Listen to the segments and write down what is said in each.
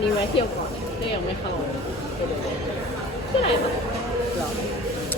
มีไว้เที่ยวก่อนได้ยังไม่เข้าไปลยที่ไหนปะหรอ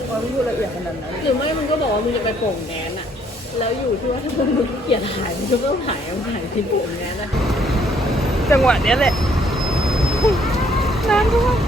ว่าไม่พูดละเอียดขนาดนั้นหรือไม่มันก็บอกว่ามึงจะไปโป่งแดนอะแล้วอยู่ที่ว่าถ้ามึงขี้เกียจถ่ายมึงก็ไม่ต้องถ่ายมึงถ่ายที่โป่งแดนอะจังหวะเนี้ยแหละน้ำท่วม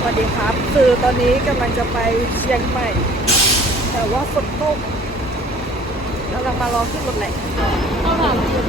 สวัสดีครับ คือ ตอนนี้กำลังจะไปเชียงใหม่ แต่ว่าฝนตกกำลังมารอขึ้นรถแหละเข้าถามจุด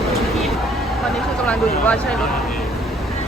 ตอนนี้คือกำลังดูอยู่ว่าใช่รถ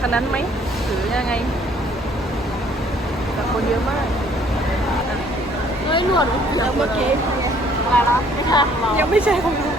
คันนั้นไหมหรือยังไง แต่คนเยอะมากเฮ้ยหนวดแล้วเมื่อกี้อะไรละไม่ทันเรายังไม่ใช่ของเรา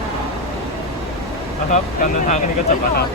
นะครับ การเดินทางอันนี้ก็จบแล้วครับ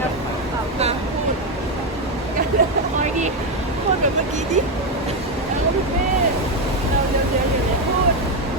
คอยดิพูดแบบเมื่อกี้ดิ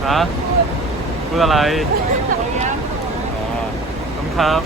ฮะพูดอะไรอ๋อขอบคุณครับ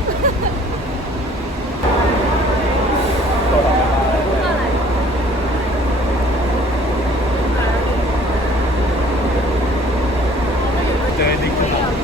เจอดิคือผม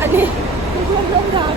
อันนี้เพื่อนร่วมทาง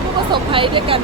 ผู้ประสบภัยด้วยกัน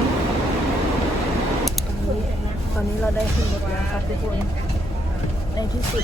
ตอนนี้เราได้ขึ้นรถแล้วครับทุกคน ในที่สุด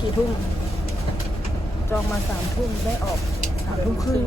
กี่ทุ่ม จองมาสามทุ่มได้ออกสามทุ่มครึ่ง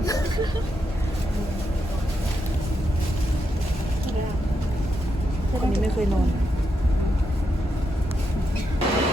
คนนี้ไม่เคยนอน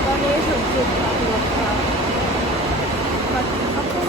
ตอนนี้ถึงจุดพักรถครับพักพักรถ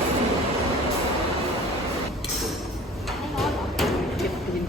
เก็บกิน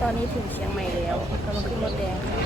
ตอนนี้ถึงเชียงใหม่แล้วกำลังขึ้นรถแดงค่ะ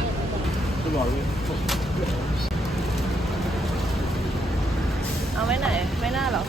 คุณหมอรู้เอาไว้ไหน ไม่น่าหรอ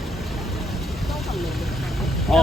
อ๋อ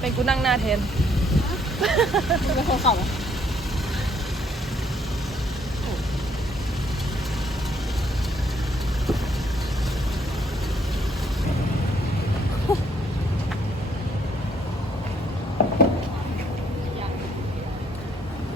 เป็นกูนั่งหน้าแทนมึงเป็นคนขับเหรอ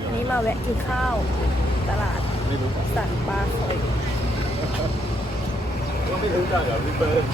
อันนี้มาแวะกินข้าว ตลาด ไม่รู้ สันปลาซอย ก็ไม่รู้จักเหรอพี่เปิ้ล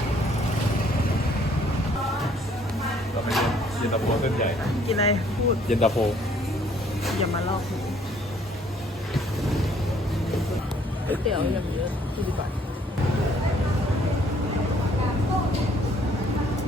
เราไปเรียนเย็นตาโฟเส้นใหญ่ กินอะไร พูด เย็นตาโฟอย่ามาลอกหนูก๋วยเตี๋ยวอย่างเยอะสี่สิบบาท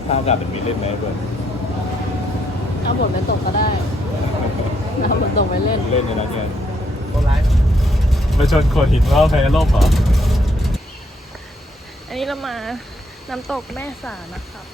ถ้าอากาศเป็นมีเล่นไหมเพื่อนถ้าฝนไม่ตกก็ได้ถ้าฝนตกไปเล่น เล่นในนั้นไงมาชนโขดหินว่าแพ้ล่มเหรอ อันนี้เรามาน้ำตกแม่สานะครับ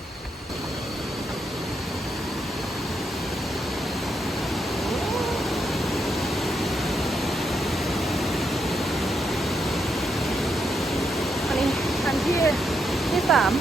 อัน นี้อันที่ที่สาม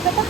ใช่ปะ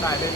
ได้เล่น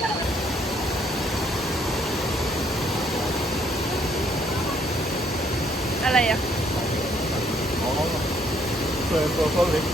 อะไรอะ อ๋อเปิดตัวเขาเล็ก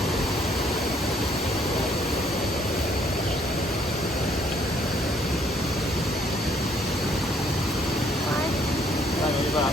ได้ไหมพี่ปา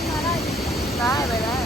ได้ไปได้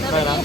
ได้นะ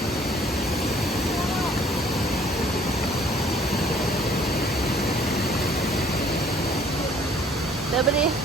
เดินไปดิ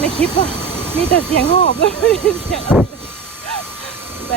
ในคลิปอะมีแต่เสียงหอบเลยไม่มีเสียงไป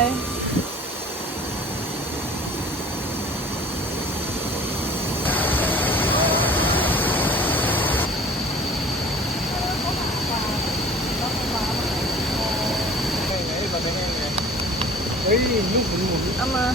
เฮ้ยลูกหมุนหมุนเอามา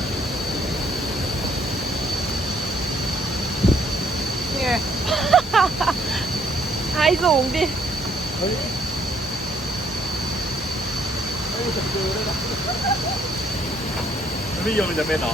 เนี่ยไงให้สูงดิ เฮ้ย พี่โยนมันจะเป็นเหรอ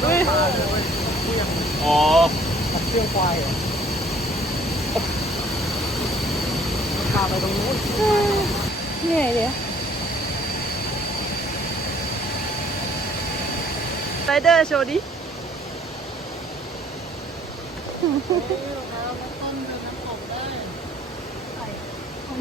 เฮ้ยอ๋อเชื่อควายเหรอพาไปตรงนู้นเหนื่อยเลยไรเดอร์โชว์ดิ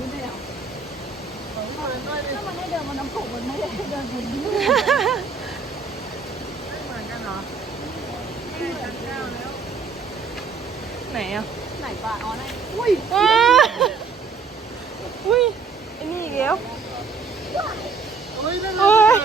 ไห นอะไหนปลาอ๋อไหนอุ้ยอุ้ยไอ้นี่อีกแล้วโอ้ย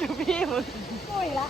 ดูพี่มึง อุ้ยละ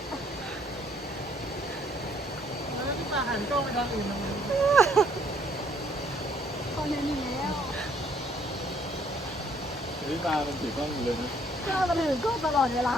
พี่ปลามันติดกล้องอยู่เลยนะก็มาถึงก็ตลอดเวลา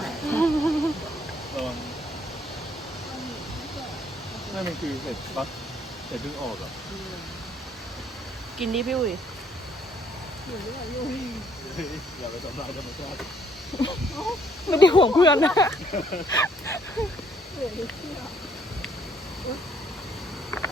ตอนนั่นมันคือเห็ดฟักเห็ดเพิ่งออกเหรอกินดิพี่อุ้ยอย่าไปทำลายธรรมชาติไม่ได้ห่วงเพื่อนนะ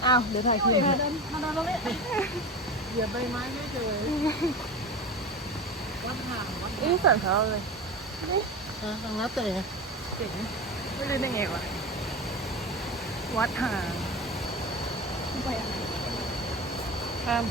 อ้าวเดี๋ยวถ่ายคลิปมาเดินมาเดินตรงนี้ นี่สั่นเขาเลยทางนับเตะเจ๋งไม่รู้ได้ไงวะ วัดห่างไปอะข้าม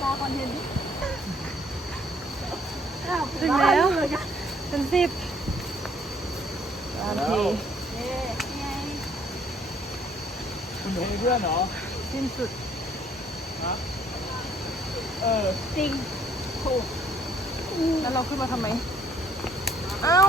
ตาคอนเทนต์ถึงแล้วเป็นสิบสามทีเย้ไงคุณเห็นเพื่อนเหรอ สิ้นสุด เออ จริง ถูก แล้วเราขึ้นมาทำไม เอ้า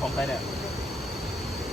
ของใครเนี่ย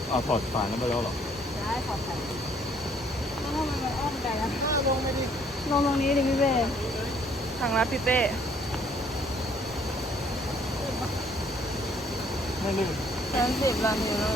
เอาถอดฝาแล้วมาแล้วเหรอ ได้ขอถ่ายแล้วทำไมมันอ้อมไกลอะลงไปดิ ลงตรงนี้ดิพี่เบ้ทางรัดพี่เป้ไม่ลื่นสามสิบลานถึงแล้ว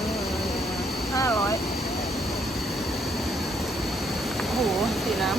ห้าร้อยโอ้โห สีน้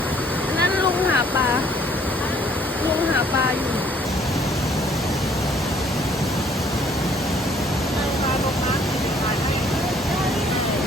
ำ นั่นลุงหาปลา ลุงหาปลาอยู่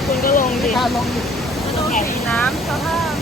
คุณก็ลงดิการลงดิมาดูสีน้ำสภาพ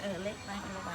เออ เล็กไปลงไป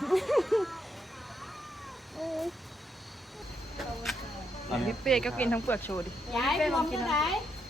อันนี้พี่เป้ก็กินทั้งเปลือกโชว์ดิย้ายไปลงที่ไหน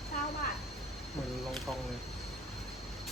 เช้าบาทเหมือนลองตองเลย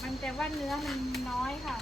มันแต่ว่าเนื้อมันน้อยค่ะ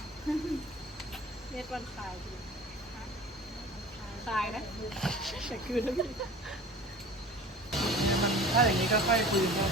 เม็ดวันขายดิขายนะแต่คืนแล้วพี่ถ้าอย่างนี้ก็ค่อยคุยกัน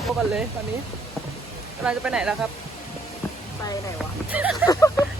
โทรกันเลยตอนนี้เราจะไปไหนแล้วครับ ไปไหนวะ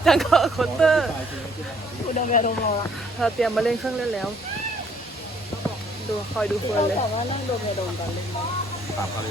จังเกอร์คอนเตอร์กูเดินไปโรงรอละเราเตรียมมาเล่นเครื่องเล่นแล้ว ดูคอยดูเฟิร์นเลยบอกว่านั่งโดนไปโดนกันเลย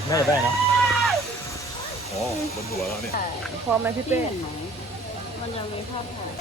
น่าจะได้นะ โอ้บนหัวเราเนี่ยพร้อมไหมพี่เป้มันยังมีข้าวผ่อน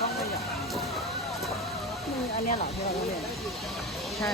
ต้องไปหยอดมึงอันเนี้ยเหรอที่เราเรียนใช่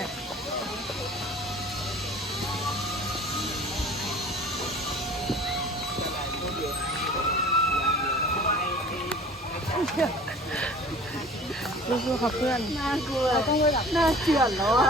สู้ๆครับเพื่อน น่ากลัวต้องไปแบบน่าเจือนแล้วอะ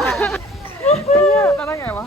เฮ้ยเราได้ไงวะ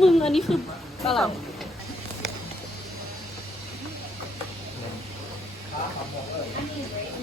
มึงอันนี้คืออะไร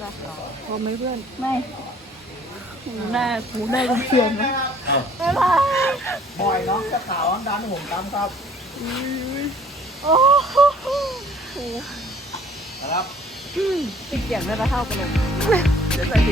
พร้ อมไหมเพื่อน ไม่หูหน้าหูหน้าเชื่อมนะบ๊ายบายบอยเนาะจะขาวดันผมดำครับโอ้โหนะครับติดเสียงได้ปะเท่ากันเลยเดี๋ยวใส่เพล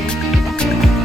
ง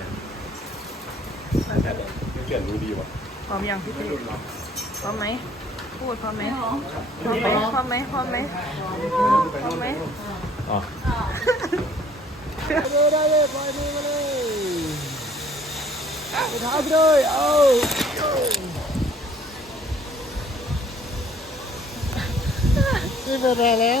นี่เป็นอะไรแล้ว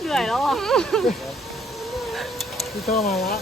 เหนื่อยแล้วอะพี่โตมาแล้ว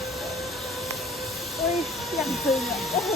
ยังซึงอะ โอ้โห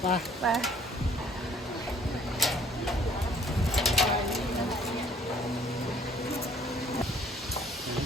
ไปไป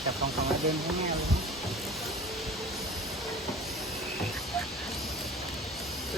จับกองกองเดินให้แง่เลย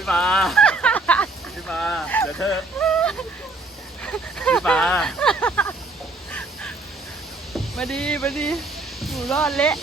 พี่ปาพี่ปาเดี๋ยวเธอพี่ปามาดีมาดีหนูรอดเละ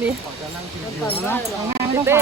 นี่เต้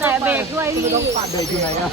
แต่เบรกด้วยพี่ปาดเบรกอยู่ไหนอะ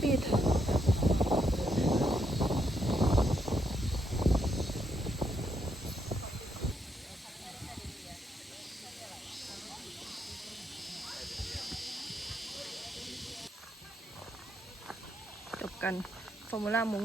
ปิดจบกัน ฟอร์ มูล่ามุ้ง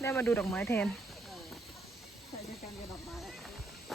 ได้มาดูดอกไม้แทน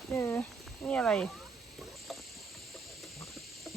เออนี่อะไร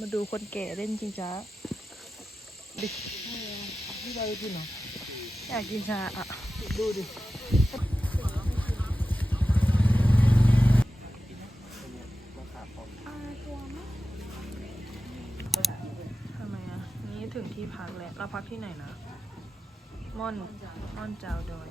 มาดูคนแก่เล่นจริงจ้าดิพี่ไปกินเหรออยากกินชาอะ ดูดิทำไมอะ นี่ถึงที่พักแล้ว เราพักที่ไหนนะ ม่อนม่อนเจ้าดอย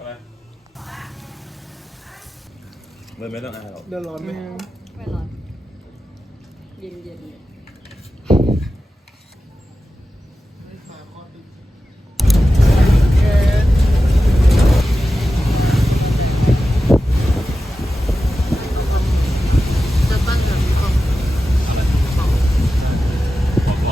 ไม่ไม่ต้องอายหรอก เดินร้อนไหม ไม่ร้อนเย็นเย็น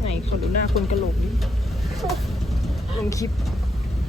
ไหนขอดูหน้าคนกระโหลกนี่ลงคลิป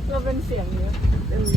เราเป็นเสียงเนี้ย เออ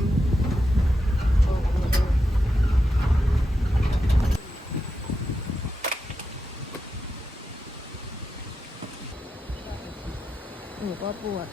หนู ก็ปวด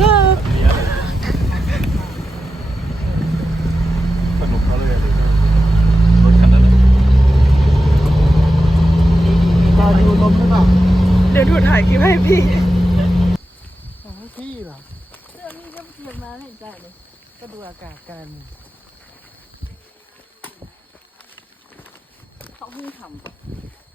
ก็สนุกเขาเลยดิรถคันนั้นน่ะรอดูลมหรือเปล่าเดี๋ยวถูถ่ายคลิปให้พี่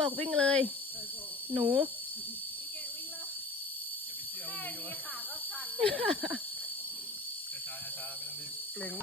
บอกวิ่งเลย หนู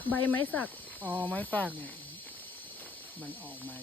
ใบไม้สัก อ๋อ ไม้ฝากเนี่ย มันออกมา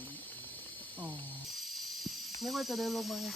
ไม่ว่าจะเดินลงมาไง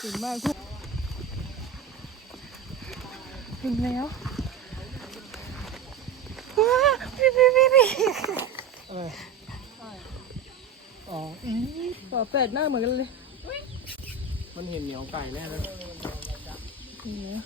เก่งมากทุก ถึงแล้วว้าพี่พี่พี่พี่อะไรอ๋ออีฝาแฝดหน้าเหมือนกันเลย มันเห็นเหนียวไก่แน่เลยถึงแล้ว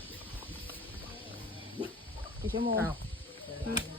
กี่ชั่วโมงอ้าว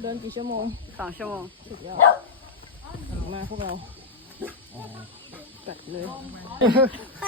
เดินกี่ชั่วโมงสองชั่วโมงสุดยอดเก่งมากพวกเรากัดเลย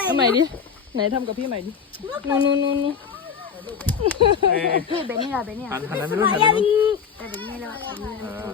ทำใหม่ดิ ไหนทำกับพี่ใหม่ดิ นู่นนู่นนู่นนู่นเอ้ย พี่เบนนี่ละเบนนี่หัละนหันนั้นไม่รู้หันนั้นไม่รู้แต่เบนนี่แล้วเบนนี่แล้ว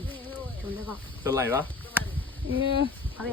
ชนแล้วก็จนไหลปะเนี่ยเอาไป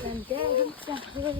เป็นเจ๊ขึ้นจ้ะเฮ้ย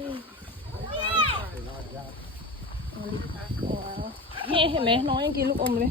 นี่เห็นไหมน้องยังกินลูกอมเลย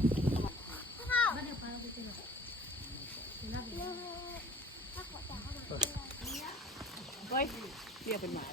เรียกเป็นหมา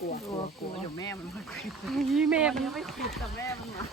กลัวกลัวกลัวเดี๋ยวแม่มันมาคุยยี่แม่มันไม่คุยกับแม่มันนะ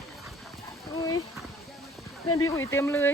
อุ้ยเพื่อนพี่อุ๋ยเต็มเลย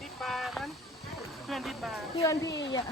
ติดปลานั้นเพื่อนติดปลาเพื่อนพี่อะ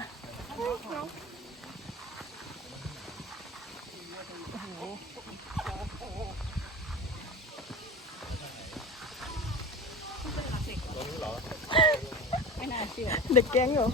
เด็กแก๊งเหรอ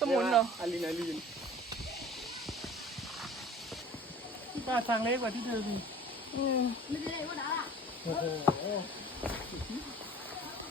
สมุนเหรออะลีนาลีนปลาทางเล็กกว่าที่เธอมีอืมโอ้โห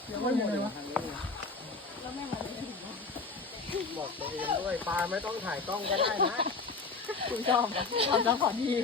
เดี๋ยวว่ายังไงวะบอก ตัวเองด้วยปลาไม่ต้องถ่ายกล้องก็ได้นะ คุณชอบความซัพพอร์ตที่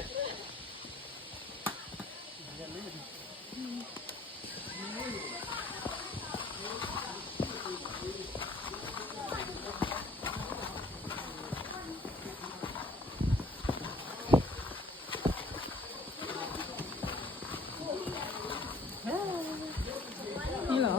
นี่เหรอ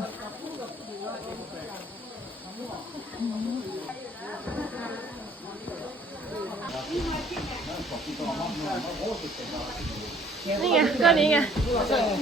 นี่ไงก็นี้ไง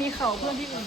มีเขาเพื่อนที่อื่น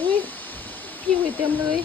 อุ้ยพี่หุย เต็มเลย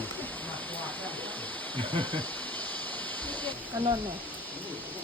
ก็นอนหน่อย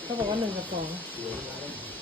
เขาบอกว่าหนึ่งกับสอง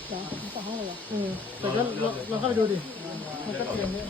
เดี๋ยวสองห้องเลยเหรอเออแต่ก็เราเราเข้าไปดูดิมันก็เตรียมเนี่ย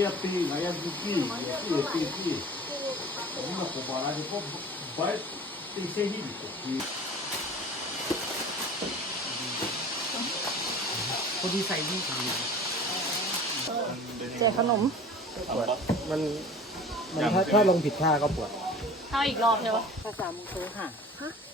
Ia pi, vai a duki, ia pi pi. Uma comparada de pô, vai tem ser rico. พอ ดีใส่ที่ถังแจกขนมมันมันถ้าถ้าลงผิดท่าก็ปวดเอาอีกรอบใช่ปะภาษามงโกค่ะ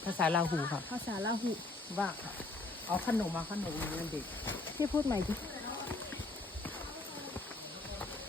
ภาษาลาหูค่ะ ภาษาลาหุว่าเอาขนมมาขนมนั่นเด็กพี่พูดใหม่ดิ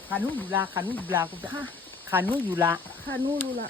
ขานุอยู่ลาขานุอยู่ลากูจะขานุอยู่ลาคานูรู้ละ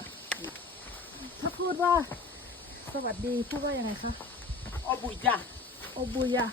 ถ้าพูดว่า สวัสดีพูดว่ายังไงคะโอบุยจ้าโอบุยะ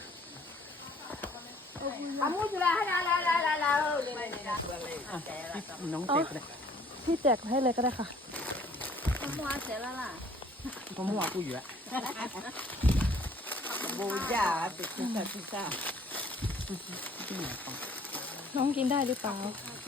น้องเด็กเลยพี่แจกให้เลยก็ได้ค่ะทำมัวเสร็จแล้วล่ะผมว่ากูอยู่แล้วบูย่าติดพิซซ่าพิซซ่าน้องกินได้หรือเปล่า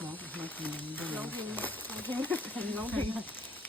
น้องพิงน้องพิง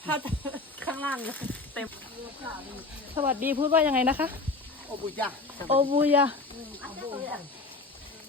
ถ้าข้างล่างเลยเต็ม สวัสดีพูดว่ายังไงนะคะ โอบุยจ้าโอบุยะ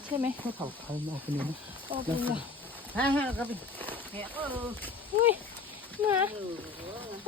ใช่ไหมให้เขาเขาเอาไปนี่นะโอบุยะฮ่าฮ่าครับพี่อุ้ยมา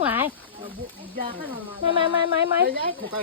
หวายไม่ไม่ไม่ไม่ไม่ถูกไป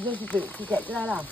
เร็วนห้าลิจ่าย Yo si pe si chạy ra làm.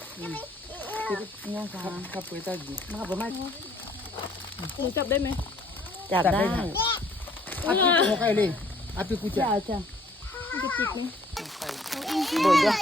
Thì nha sao? ครับเปิดตาดี Mà bữa mai หนูจับได้ไหม chặt Chặt đây đây. hả? อาปิกูใกล้เลยอาปิกูจ่าย Chào chào. มันจะจิกไหม Bồi ra.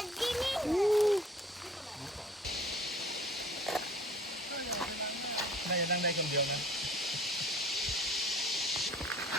น่าจะนั่งได้คนเดียวนะ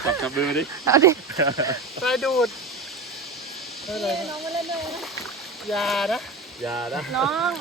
จับจับมือมาดิไปดูดน้องมาเล่นด้วย ยานะ อย่านะ น้อง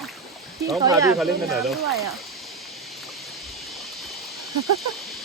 พี่น้องเขาพาอยาพี่กเขาเล่นกันหน่อยเร็ว ด้วยอะ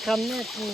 คำเนี่ยกู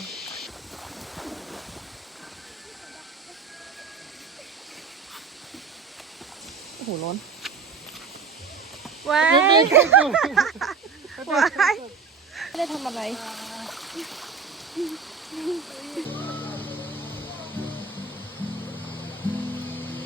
โอ้โหร้อนว้ายว้ายไม่ได้ทำอะไร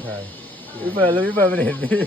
ใช่ พี่เบิร์ดแล้วพี่เบิร์ดมันเห็นพี่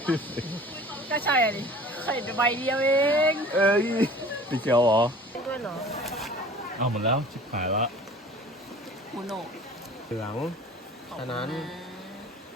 ก็ใช่อะดิไข่ใบเดียวเองเอ้ยพี่เจียวเหรอด้วยเหรอเอาหมดแล้วชิบหายแล้วหูโหนกเหลืองอันนั้น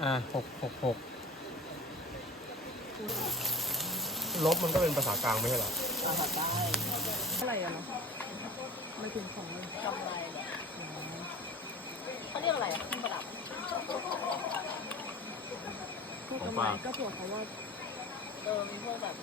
อ่าหกหกหกลบมันก็เป็นภาษากลางไม่ใช่เหรออะไรอะเนาะไม่ถึงของเลยกำไรเหรอเขาเรียกอะไรอะเครื่องประดับ พวกกำไรก็ตัวเขาว่าเออมีพวกแบบ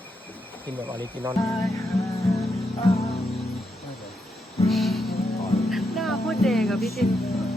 กินแบบออริจินอลหน้าพูดเดงกับพี่จินคน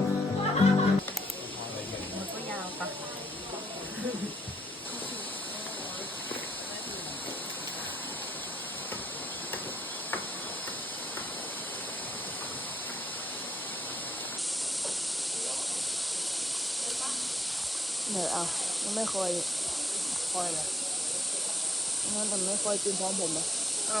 งั้นแต่ไม่คอยกินพร้อมผมอะเอา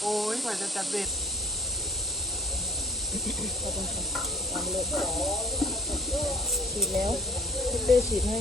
โอ้ยกว่าจะจัดเบ็ดฉีดแล้วพี่เต้ฉีดให้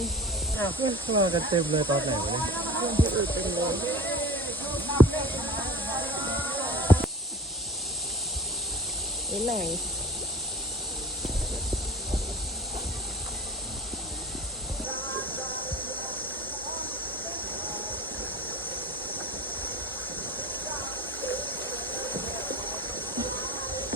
อ้าวเพื่อนมากันเต็มเลยตอนไหนวะเนี่ยเพื่อนที่อื่นเป็นเลยนิดหน่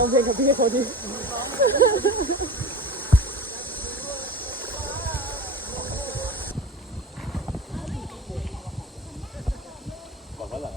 อยเปิดลองเพลงกับพี่เขาดิบอกว่าหลัง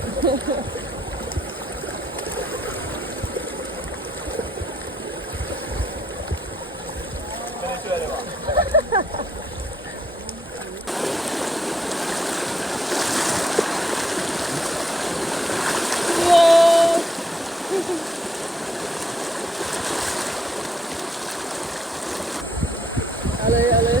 เอาเลยเอาเลย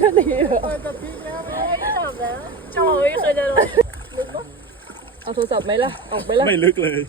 จะดีเหรอจอไม่เคยจะลงเอาโทรศัพท์ไหมล่ะ ออกไปล่ะ ไม่ลึกเลย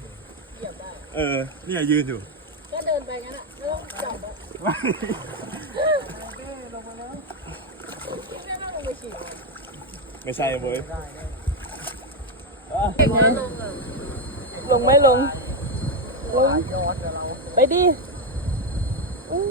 เออ เนี่ยยืนอยู่ไม่ใช่เว้ยลงไหมลง ลง ไปดิอู้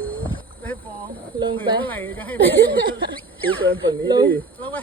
ไม่ฟ้องลงเมื่ไปอไหร่ก็ให้ไม่พี่เฟิร์นฝั่งนี้ดิลงไป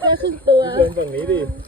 แค่ครึ่งตัวพี่เฟิร์นฝั่งนี้ดิกูลงครึ่ง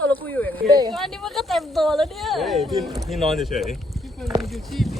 ตัวแล้วกูอยู่อย่างนี้อันี้มันก็เต็มตัวแล้วเนี่ยเฮ้ยพี่พี่นอนเฉย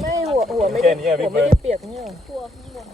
ไม่หัวหัวไม่ได้หัวไม่ได้เปียกเนี่ยหัวข้างบน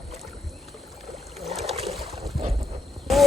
โอ้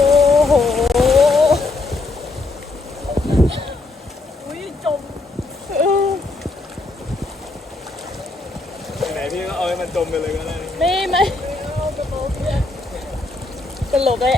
โหอุ้ยจมไหนพี่ก็เอาให้มันจมไปเลยก็ได้ไม่ไม่ตลกเลย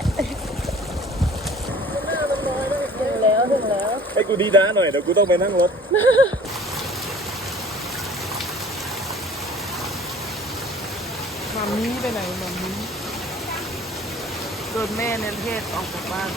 แล้วถึงแล้ว ให้กูดีด้าหน่อยเดี๋ยวกูต้องไปนั่งรถ มามีไปไหนมามีโดนแม่ในประเทศออกจากบ้าน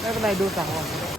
ไม่เป็นไรดูสั่งออก